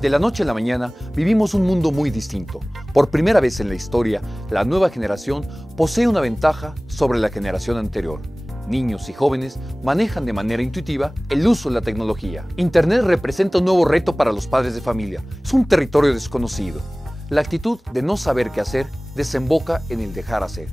De la noche a la mañana vivimos un mundo muy distinto. Por primera vez en la historia, la nueva generación posee una ventaja sobre la generación anterior. Niños y jóvenes manejan de manera intuitiva el uso de la tecnología. Internet representa un nuevo reto para los padres de familia. Es un territorio desconocido. La actitud de no saber qué hacer desemboca en el dejar hacer.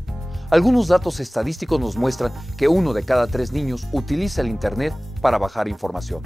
Algunos datos estadísticos nos muestran que uno de cada tres niños utiliza el Internet para bajar información.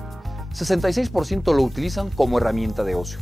66% lo utilizan como herramienta de ocio,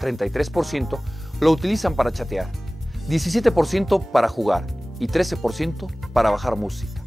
33% lo utilizan para chatear, 17% para jugar y 13% para bajar música.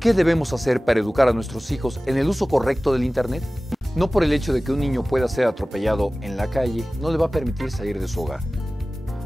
¿Qué debemos hacer para educar a nuestros hijos en el uso correcto del Internet? No por el hecho de que un niño pueda ser atropellado en la calle, no le va a permitir salir de su hogar.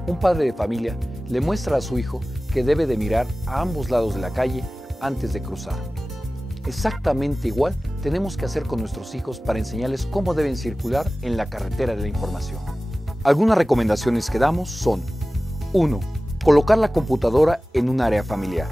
Un padre de familia le muestra a su hijo que debe de mirar a ambos lados de la calle antes de cruzar. Exactamente igual tenemos que hacer con nuestros hijos para enseñarles cómo deben circular en la carretera de la información. Algunas recomendaciones que damos son 1. Colocar la computadora en un área familiar.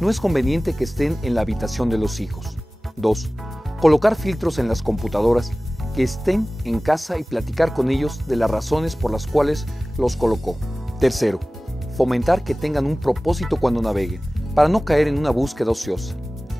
No es conveniente que estén en la habitación de los hijos. 2. Colocar filtros en las computadoras que estén en casa y platicar con ellos de las razones por las cuales los colocó. Tercero, fomentar que tengan un propósito cuando naveguen, para no caer en una búsqueda ociosa.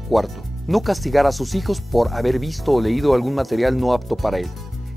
Cuarto, no castigar a sus hijos por haber visto o leído algún material no apto para él.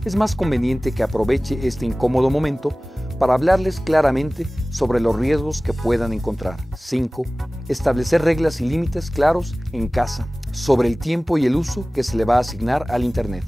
Es más conveniente que aproveche este incómodo momento para hablarles claramente sobre los riesgos que puedan encontrar. 5. Establecer reglas y límites claros en casa sobre el tiempo y el uso que se le va a asignar al Internet.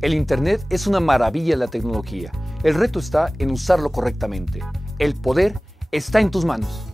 El Internet es una maravilla de la tecnología. El reto está en usarlo correctamente. El poder está en tus manos.